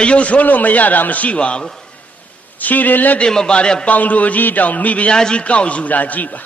အယုတ်ဆိုးလို့မရတာမရှိပါဘူးခြေတွေလက်တွေမပါတဲ့ပေါင်တိုကြီးတောင်မိဖုရားကြီးကောက်ယူတာကြည့်ပါ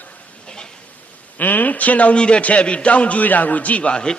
ဟင်းချင်းတောင်ကြီးတဲ့ထည့်ပြီးတောင်းကျွေးတာကိုကြည့်ပါဟဲ့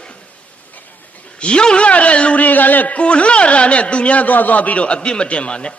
ရုပ်လှတဲ့လူတွေကလည်းကိုလှတာနဲ့သူများသွားသွားပြီးတော့အပြစ်မတင်ပါနဲ့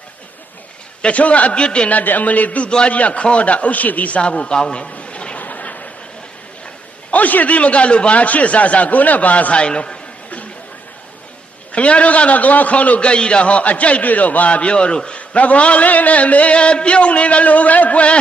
တချို့ကအပြစ်တင်တတ်တဲ့အမလီသူ့သွားကြီးကခေါ်တာအုတ်ရှိသီးစားဖို့ကောင်းတယ်အုတ်ရှိသီးမကလို့ဘာချစ်စားစားကိုနဲ့ဘာဆိုင်တော့ ခမရတို့ကတော့သွားခေါင်းလို့ကြက်ကြီးတာဟောအကြိုက်တွေ့တော့ဘာပြောတော့သဘောလေးနဲ့မေးပြုံးနေတယ်လို့ပဲကွယ်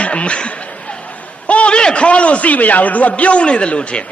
ဟိုပြခေါ်လို့စီမရဘူး तू ကပြုံးနေတယ်လို့ထင်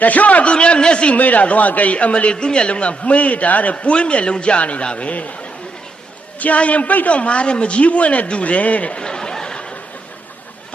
တချို့ကသူများမျက်စိမေးတာသွားကြက်ကြီးအမလီသူ့မျက်လုံးကမေးတာတဲ့ပွေးမျက်လုံးကြာနေတာပဲကြာရင်ပိတ်တော့မာတယ်မကြီးပွင့်နဲ့တူတယ်တဲ့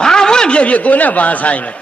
ဘာပွင့်ဖြစ်ဖြစ်ကိုနဲ့ဘာဆိုင်လဲ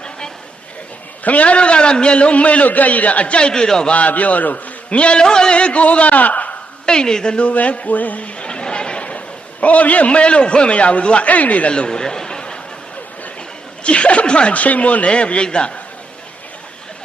ခမရတို့ကလည်းမျက်လုံးမေးလို့ကြက်ကြီးတာအကြိုက်တွေ့တော့ဘာပြောတော့မျက်လုံးအလေးကိုကအိတ်နေသလိုပဲကွယ်ဟောပြမဲလို့ဖွင့်မရဘူး तू ကအိတ်နေတယ်လို့တဲ့ကျမ်းမှချိန်မွန်းတယ်ပြိဿဒါ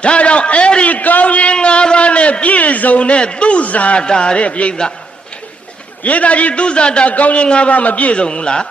ကြောင့်အဲ့ဒီကောင်းရင်၅ပါးနဲ့ပြည့်စုံတဲ့သူဇာတာတဲ့ပြိဿပြိဿကြီးသူဇာတာကောင်းရင်၅ပါးမပြည့်စုံဘူးလား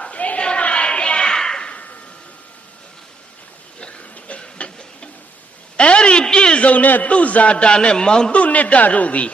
အဲ့ဒီပြည့်စုံတဲ့သူဇာတာနဲ့မောင်သူနိတ္တတို့သည်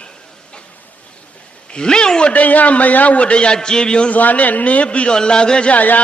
လင့်ဝတ္တရားမယဝတ္တရားကြေပြွန်စွာနဲ့နေပြီးတော့လာခဲ့ကြရာ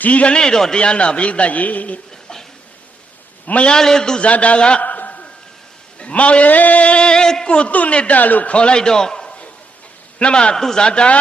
ဒီကနေ့တော့တရားနာပရိသတ်ကြီးမယလေးသူဇာတာကမောင်ရဲ့ကိုသူနိတ္တလို့ခေါ်လိုက်တော့နှမသူဇာတာ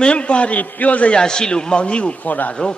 မင်းပါရီပြောစရာရှိလို့မောင်ကြီးကိုခေါ်တာတော့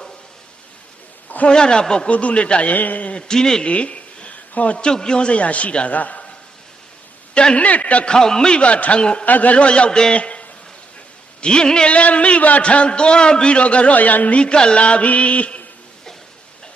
ခေါ်ရတာပေါ့ကိုသူနိတ္တရဲ့ဒီနေ့လေဟောကျုပ်ပြောစရာရှိတာကတနှစ်တစ်ခေါက်မိဘထံကိုအကရော့ရောက်တယ်ဒီနှစ်လဲမိဘထံသွားပြီးတော့ကရော့ရနီးကပ်လာပြီ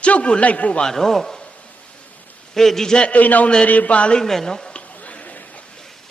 ကျုပ်ကိုလိုက်ပို့ပါတော့ဟေးဒီချက်အိမ်အောင်တွေပါလိမ့်မယ်နော်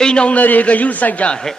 အိမ်အောင်တွေကယူဆိုင်ကြဟဲ့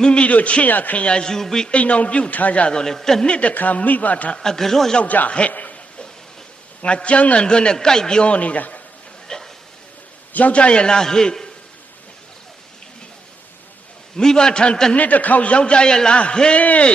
မိမိတို့ချစ်ရခင်ရယူပြီးအိမ်အောင်ပြုတ်ထားကြတော့လေတစ်နှစ်တစ်ခါမိဘထံအကရော့ရောက်ကြဟဲ့ငါကြမ်းကန်တွင်းနဲ့ကြိုက်ပြောနေတာယောက်ျားရဲ့လားဟေ့မိဘထံတစ်နှစ်တစ်ခေါက်ယောက်ျားရဲ့လားဟေ့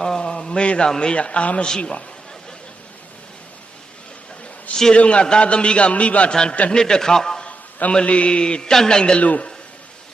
အာမေးတာမေးရအာမရှိပါရှေးတုန်းကသားသမီးကမိဘထံတစ်နှစ်တစ်ခေါက်အမလီတတ်နိုင်တယ်လို့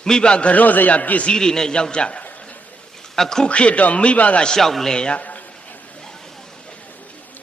မိဘကြော့စရာပစ္စည်းတွေနဲ့ရောက်ကြအခုခေတ်တော့မိဘကရှောက်လေရ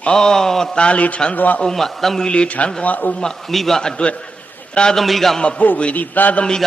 ဩသားလေးထမ်းသွားအောင်မသမီးလေးထမ်းသွားအောင်မမိဘအတွက်သားသမီးကမပို့ပေသည်သားသမီးက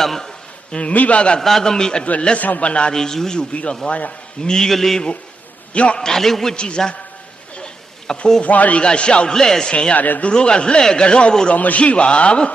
မိဘကသားသမီးအတွက်လက်ဆောင်ပဏာတွေယူယူပြီးတော့သွားရမိကလေးဖို့ရော့ဒါလေးဝစ်ကြည့်စမ်းအဖိုးဖွားတွေကရှောက်လှဲ့ဆင်ရတယ်သူတို့ကလှဲ့ကြော့ဖို့တော့မရှိပါဘူး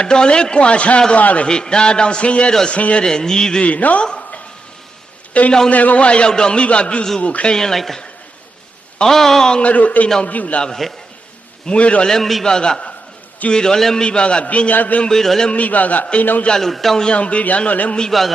အတော်လေးကြွာချသွားတယ်ဟိဒါတောင်ဆင်းရဲတော့ဆင်းရဲတယ်ညီသေးနော်အိမ်တော်တဲ့ဘဝရောက်တော့မိဘပြုစုဖို့ခဲရင်လိုက်တာအော်ငါတို့အိမ်အောင်ပြုလာပဲမွေးတော့လဲမိဘကကျွေးတော့လဲမိဘကပညာသင်ပေးတော့လဲမိဘကအိမ်အောင်ကြလို့တောင်းရန်ပေးပြန်တော့လဲမိဘက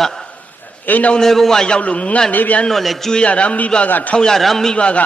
အိမ်အောင်တဲ့ဘဝရောက်လို့ငတ်နေပြန်တော့လဲကျွေးရတာမိဘကထောင်းရတာမိဘက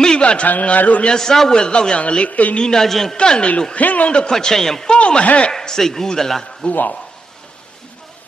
မိဘထံငါတို့မြတ်စားဝဲတော့ရံကလေးအိမ်နီးနာချင်းကန့်နေလို့ခင်းကောင်းတစ်ခွက်ချက်ရင်ပို့မဟဲ့ စိတ်ကူးသလားကူးပါဦး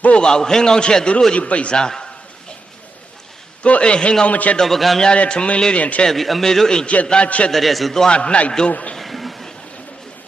ပို့ပါဦးခင်းကောင်းချက်သူတို့ကြီးပိတ်စားကိုယ်အိမ်ဟင်းကောင်းမချက်တော့ပကံများတဲ့ထမင်းလေးတွေထည့်ပြီးအမေတို့အိမ်ကြက်သားချက်တဲ့ဆိုသွားနှိုက်တိုး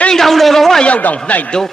အိမ်တောင်တယ်ဘဝရောက်တောင်နှိုက်တိုး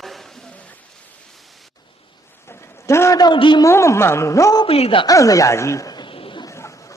ဒါတောင်ဒီမိုးမမှန်ဘူးနော်ပိဋကအံ့စရာကြီး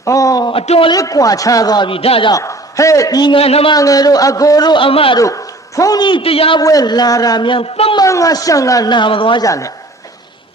ဩအတော်လေးကြွာချသွားပြီဒါကြောင့်ဟဲ့ညီငယ်နှမငယ်တို့အကိုတို့အမတို့ ဘုန်းကြီးတရားပွဲလာတာမြန်တမန်ငါရှံငါနာမသွားကြနဲ့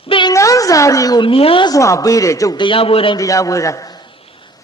ပင်ငန်းစာတွေကိုများစွာပေးတယ်ကျုပ်တရားပွဲတိုင်းတရားပွဲတိုင်း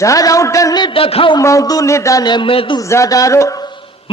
ဒါကြောင့်တစ်နှစ်တစ်ခေါက်မောင်သူနှစ်တနဲ့မေသူဇာတာတို့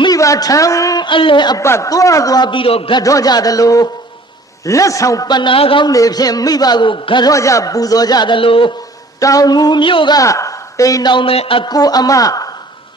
မိဘထံအလဲအပတ်သွားသွားပြီးတော့ကတော့ကြသလိုလက်ဆောင်ပနာကောင်းတွေဖြင့်မိဘကိုကတော့ကြပူဇော်ကြသလိုတောင်ငူမြို့ကအိမ်တောင်တဲ့အကိုအမ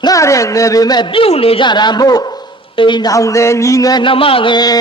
ငှတဲ့ငယ်ပေမဲ့ပြုတ်နေကြတာမို့ အိမ်တောင်တဲ့ညီငယ်နှမငယ်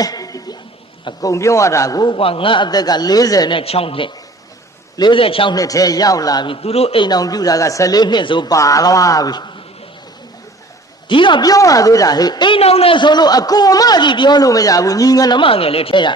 အကုန်ပြောရတာကိုကွာငါအသက်က46နှစ်46နှစ်ထဲရောက်လာပြီသူတို့အိမ်အောင်ပြူတာက14နှစ်ဆိုပါသွားပြီဒီတော့ပြောရသေးတာဟဲ့အိမ်အောင်နဲ့ဆိုလို့အကိုအမကြီးပြောလို့မရဘူးညီငယ်နှမငယ်လေးထဲရ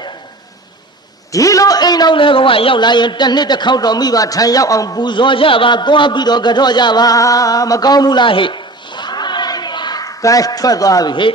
ဒီလိုအိမ်အောင်နဲ့ကရောက်လာရင်တစ်နှစ်တစ်ခေါက်တော့မိဘထံရောက်အောင်ပူဇော်ကြပါသွားပြီးတော့ကြော့ကြပါမကောင်းဘူးလားဟဲ့ကဲထွက်သွားပြီဟဲ့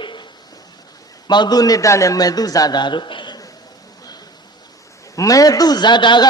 မောင်သူနိတ္တနဲ့မေသူဇာတာတို့မေသူဇာတာက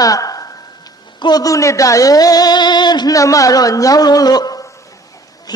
ကိုသူနိတ္တရဲ့နှမတော့ညောင်းလုံးလို့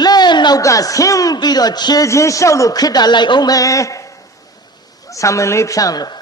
လဲနောက်ကဆင်းပြီးတော့ခြေချင်းလျှောက်လို့ခိတ္တလိုက်အောင်မယ်ဆံမလေးဖြန့်လို့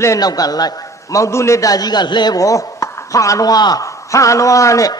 လဲနောက်ကလိုက်မောင်သူနိတ္တကြီးကလှဲပေါ်ဟာနွားဟာနွားနဲ့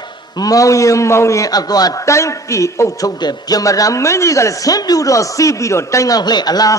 မောင်ရင်မောင်ရင်အသွားတိုင်းပြည်အုပ်ချုပ်တဲ့ပြမရမင်းကြီးကလည်းဆင်းပြူတော့စီးပြီးတော့တိုင်းကလှဲ့အလား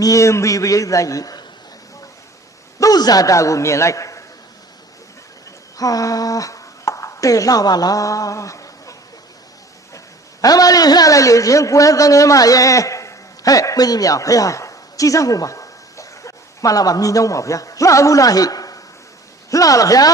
မြင်ပြီပြိဿကြီးသူ့ဇာတာကိုမြင်လိုက်ဟာတေလှပါလားအမလေးလှလိုက်လေချင်းကွယ်သငယ်မရဲ့ဟဲ့မင်းကြီးမြောင်ဖះကြည်စမ်းဟိုမှာမှန်လားပါမြင်ကြောင်းပါဗျာလှဘူးလားဟိလှလားဗျာ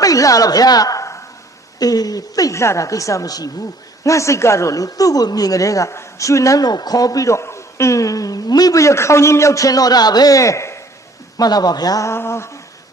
တိတ်လှလားဗျာအေးတိတ်လှတာကိစ္စမရှိဘူးငါစိတ်ကတော့လေသူ့ကိုမြင်ကြတဲ့ကရွှေနန်းတော်ခေါ်ပြီးတော့ อืมမိဘရခေါင်းကြီးမြောက်ချင်တော့တာပဲမှန်လားပါဗျာ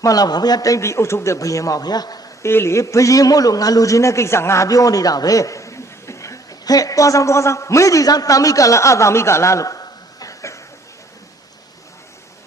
မှန်လားပါဗျာတိုက်ပြီးအုပ်ထုတ်တဲ့ဘယင်ပါဗျာအေးလေဘယင်မို့လို့ငါလိုချင်တဲ့ကိစ္စငါပြောနေတာပဲဟဲ့သွားဆောင်သွားဆောင်မေးကြည့်စမ်းတာမိကလားအတာမိကလားလို့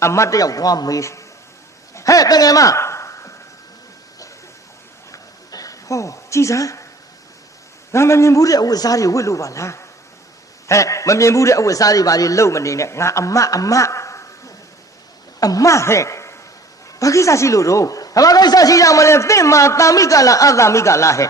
အမတ်တယောက်သွားမေးဟဲ့တကယ်မဟောကြည်စမ်းငါမမြင်ဘူးတဲ့အဝတ်စားတွေဝတ်လို့ပါလား ဟဲ့မမြင်ဘူးတဲ့အဝတ်စားတွေပါလေလုံမနေနဲ့ငါအမတ်အမတ်အမတ်ဟဲ့ဘာကိစ္စရှိလို့တော့ဘာကိစ္စရှိကြမလဲသင်မှာတာမိကလားအတာမိကလားဟဲ့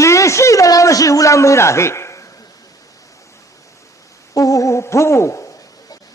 လေရှိသလားမရှိဘူးလားမေးတာဟဲ့အိုးဘိုးဘိုး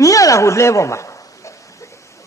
မြင်ရလားဟိုလှဲပေါ်မှာ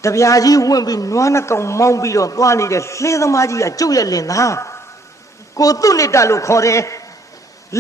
တပြာကြီးဝင့်ပြီးနွားနှကောင်မောင်းပြီးတော့သွားနေတဲ့လှဲသမားကြီးကကျုပ်ရဲ့လင်သားကိုသူ့နိတ္တလို့ခေါ်တယ်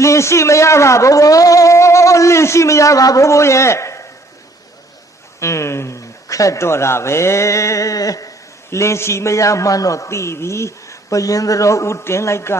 လင်ရှိမရပါဘိုးဘိုးလင်ရှိမရပါဘိုးဘိုးရဲ့อืมခက်တော့တာပဲလင်ရှိမရမှန်းတော့သိပြီဘယင်သတော်ဦးတင်လိုက်က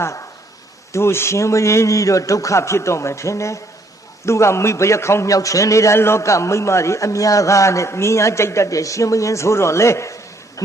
တို့ရှင်ဘရင်ကြီးတော့ဒုက္ခဖြစ်တော့မယ်ထင်တယ်သူကမိဘရခေါင်းမြောက်ခြင်းနေတဲ့လောကမိမ္မာတွေအများသားနဲ့မြင်ရကြိုက်တတ်တဲ့ရှင်ဘရင်ဆိုတော့လေ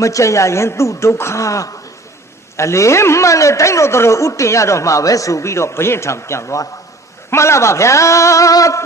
မကြက်ရရင်သူ့ဒုက္ခ အလေးမှန်နဲ့တိုင်းတော်တော်ဥတင်ရတော့မှာပဲဆိုပြီးတော့ဘရင်ထံပြန်သွားမှန်လားပါဗျာ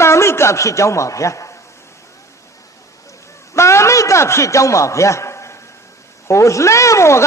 တာမိကဖြစ်ကြောင်းပါဗျာတာမိကဖြစ်ကြောင်းပါဗျာဟိုလှဲဘော်က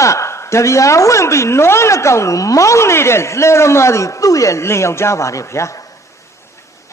တပြာဝင့်ပြီးနွားနှကောင်ကိုမောင်းနေတဲ့လှဲသမားကြီးသူ့ရဲ့လင်ယောက်ျားပါတယ်ဗျာ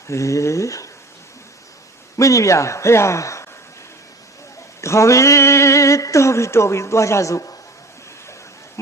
ဟေးမင်းကြီးများဟေးဟာတော်ပြီတော်ပြီတော်ပြီသွားကြစို့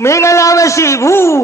မင်္ဂလာမရှိဘူး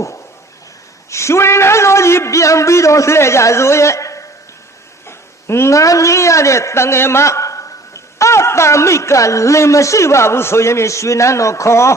ရွှေနန်းတော်ကြီးပြန်ပြီးတော့လှည့်ကြစို့ရဲ့ငါမြင်ရတဲ့တငယ်မအတာမိကလင်မရှိပါဘူးဆိုရင်ရွှေနန်းတော်ခေါ်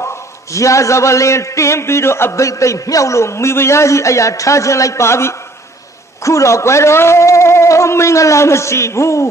ရာဇပလင်တင်းပြီးတော့အဘိတ်သိမ့်မြောက်လို့မိဖုရားကြီးအရာထားခြင်းလိုက်ပါပြီခုတော့ကွယ်တော်မင်္ဂလာမရှိဘူး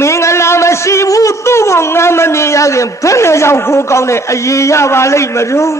မင်္ဂလာမရှိဘူးသူ့ကိုငါမမြင်ရခင်ဘယ်နဲ့ကြောင့်ကိုကောင်းတဲ့အရေးရပါလိမ့်မလို့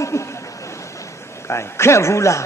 ကဲခက်ဘူးလား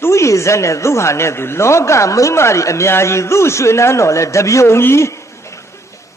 သူ့ရည်စက်နဲ့သူ့ဟာနဲ့သူလောကမိမ့်မာတွေအများကြီးသူ့ရွှေနန်းတော်လဲတပြုံကြီး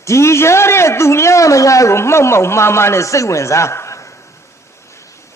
ဒီရတဲ့သူများမရကိုမှောက်မှောက်မှားမှားနဲ့စိတ်ဝင်စား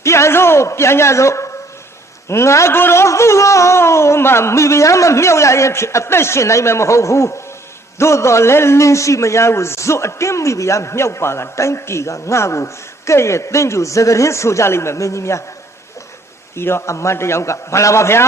ပြန်စို့ပြန်ကြစို့ငါကိုယ်တော်သူ့ကိုမှမိဖုရားမမြောက်ရရင်ဖြစ်အသက်ရှင်နိုင်မှာမဟုတ်ဘူး သို့တော်လဲလင်းရှိမရဘူးဇွတ်အတင်းမိဖုရားမြောက်ပါကတိုင်းပြည်ကငါ့ကိုကဲ့ရဲ့တင်းကျူစကရင်ဆိုကြလိမ့်မယ်မင်းကြီးများပြီးတော့အမတ်တယောက်ကမလာပါဗျာ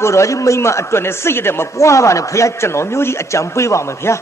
ကိုတော်ကြီးမိမအတွက်နဲ့စိတ်ရတဲ့မပွားပါနဲ့ဘုရားကျွန်တော်မျိုးကြီးအကြံပေးပါမယ်ဗျာ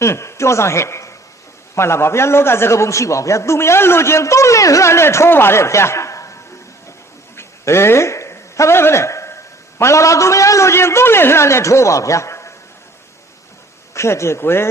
อืมကြောစားဟဲ့မလာပါဗျာလောကစကပုံရှိပါဗျာသူများလိုချင်သူ့နဲ့လှမ်းနဲ့ထိုးပါတယ်ဗျာဟေးဟာဘယ်ဘယ်နဲ့မလာပါသူများလိုချင်သူ့နဲ့လှမ်းနဲ့ထိုးပါဗျာ ခက်တယ်ကွယ်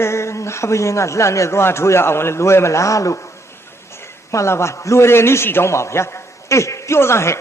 ငါဘယင်ကလှနဲ့သွားထိုးရအောင်လဲလွယ်မလားလို့မှန်လားပါလွယ်တယ်နည်းရှိတောင်းပါဗျာအေးပြောစမ်းဟဲ့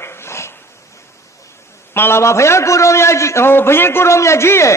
မှန်လားပါဖယားကိုတော်မြတ်ကြီးဟိုဘယင်ကိုတော်မြတ်ကြီးရဲ့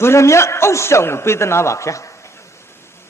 ဗရမယအုပ်ဆောင်ကိုပေးသနာပါဗျာ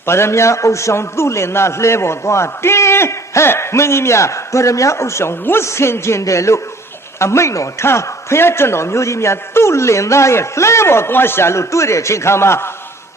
ဗရမယအုပ်ဆောင်သူ့လင်သားလှဲပေါ်သွားတင်းဟဲ့မင်းကြီးများဗရမယအုပ်ဆောင်ဝတ်ဆင်ကျင်တယ်လို့ အမိတ်တော်ထားဖះကျွန်တော်မျိုးကြီးများသူ့လင်သားရဲ့လှဲပေါ်သွားရှာလို့တွေ့တဲ့အချိန်ခါမှာ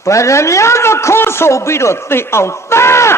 ဗရမယသခွန်ဆိုပြီးတော့သိအောင်သား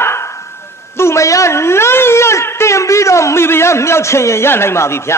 သူမရနိုင်ရတင်ပြီးတော့မိဖုရားမြောက်ချင်ရင်ရနိုင်ပါပြီဗျာ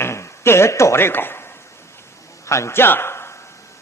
အင်းတဲတော်တဲ့ကောင်ဟန်ကြ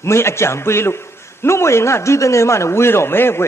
မင်းအကြံပေးလို့နှုတ်မရင်ငါဒီတငယ်မနဲ့ဝေးတော့မဲကွ